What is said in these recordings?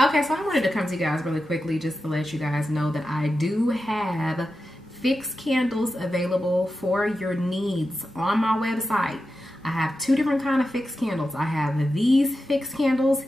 Okay, so I wanted to come to you guys really quickly just to let you guys know that I do have fixed candles available for your needs on my website. I have two different kind of fixed candles. I have these fixed candles,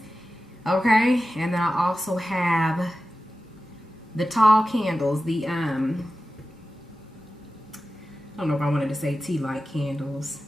okay, and then I also have the tall candles, the um I don't know if I wanted to say tea light candles.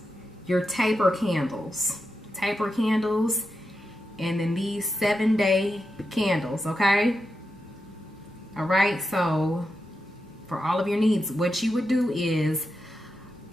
Your taper candles. Taper candles and then these seven day candles, okay? All right, so for all of your needs, what you would do is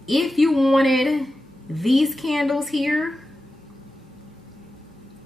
if you wanted these candles here,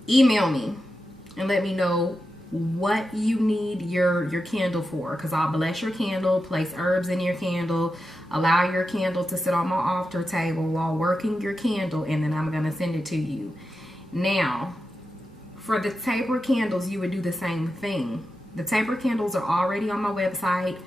email me and let me know what you need your your candle for because I'll bless your candle place herbs in your candle allow your candle to sit on my altar table while working your candle and then I'm gonna send it to you now for the taper candles, you would do the same thing. The taper candles are already on my website,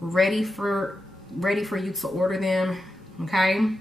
ready for ready for you to order them, okay?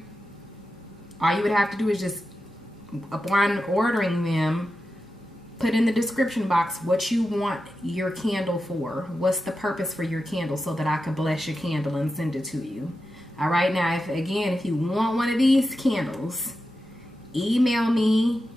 All you would have to do is just upon ordering them, put in the description box what you want your candle for. What's the purpose for your candle so that I can bless your candle and send it to you. All right, now if again, if you want one of these candles, email me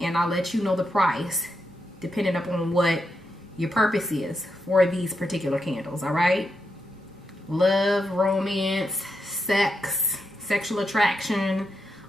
and I'll let you know the price depending upon what your purpose is for these particular candles, all right? Love, romance, sex, sexual attraction,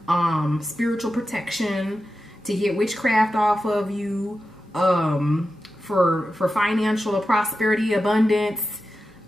um, spiritual protection, to get witchcraft off of you, um, for, for financial prosperity, abundance,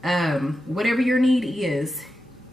um, whatever your need is,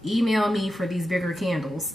email me for these bigger candles.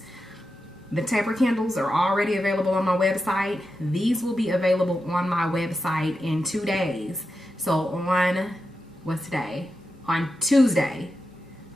The taper candles are already available on my website. These will be available on my website in two days. So on, what's today? On Tuesday.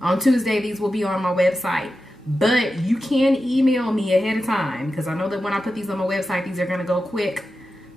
On Tuesday, these will be on my website. But you can email me ahead of time because I know that when I put these on my website, these are going to go quick.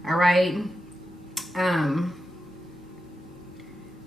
All right. Um,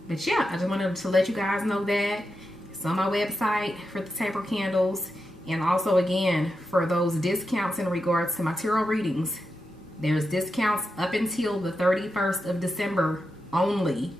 but yeah, I just wanted to let you guys know that it's on my website for the taper candles. And also again, for those discounts in regards to tarot readings, there's discounts up until the 31st of December only.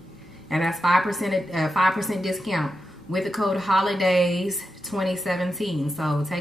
And that's 5% uh, 5% discount with the code HOLIDAYS 2017. So take